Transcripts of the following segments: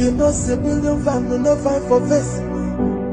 You know, say building family no fine for face.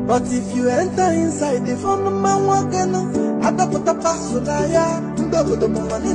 But if you enter inside, the phone man walking, I don't put a pass on ya. Double the money.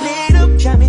Lead up, got me.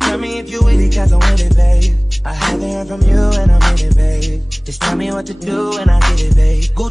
Tell me if you with it, cause I'm with it, babe. I haven't heard from you and I'm in it, babe. Just tell me what to do and I get it, babe. Go